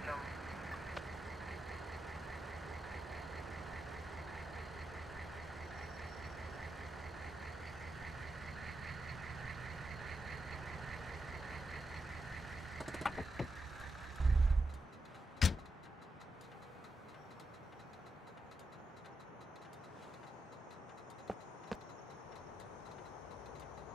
Gracias.